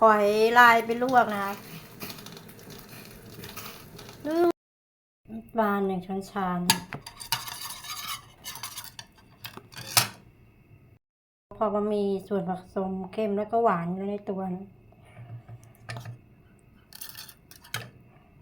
หอยลายไปลวกนะคะลืมน้ำตาหนึ่งช้อนชาพอมันมีส่วนผสมเค็มแล้วก็หวานอยู่ในตัวนะ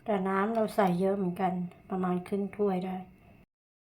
แต่น้ำเราใส่เยอะเหมือนกัน ประมาณครึ่งถ้วยได้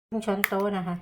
ครึ่งช้อนโต๊ะนะคะ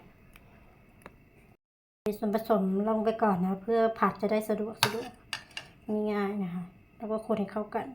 มีส่วนผสมลงไปก่อนนะ เพื่อผัดจะได้สะดวกสะดวก ง่ายๆนะคะ แล้วก็คนให้เข้ากัน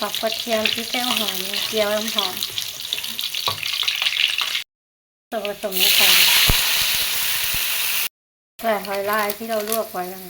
ปักกระเทียมพริกแก้วหอมเจียวน้ำหอมส่วนผสมนี้ก่อนใส่หอยลายที่เราลวกไว้แล้ว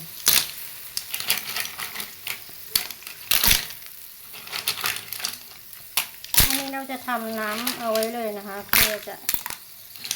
อันนี้เราจะทำน้ำเอาไว้เลยนะคะ เพื่อจะ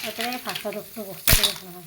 เราจะได้ผัดสะดวกสะดวกสะดวกนะคะ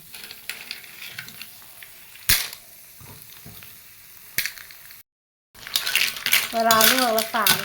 เวลาลวกแล้วสาย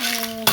อืม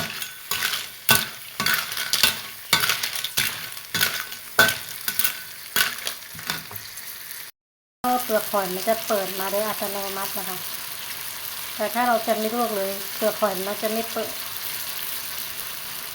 ก็เปลือกหอยมันจะเปิดมาโดยอัตโนมัตินะคะ แต่ถ้าเราจะไม่ลวกเลยเปลือกหอยมันจะไม่เปิด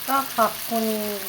ก็ขอบคุณ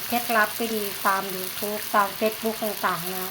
เคล็ดลับไปดีตาม YouTube ตาม Facebook ต่างๆนะ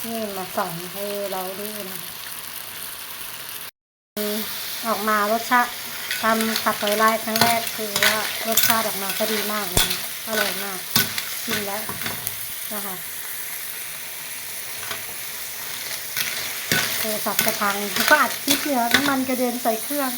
ที่มาสอนให้เราด้วยนะ ออกมารสชาติทำผัดหอยลายครั้งแรกคือว่ารสชาติออกมาก็ดีมากเลยอร่อยมากชิมแล้วนะคะโทรศัพท์จะพังก็อัดคลิปเนี่ยน้ำมันกระเด็นใส่เครื่อง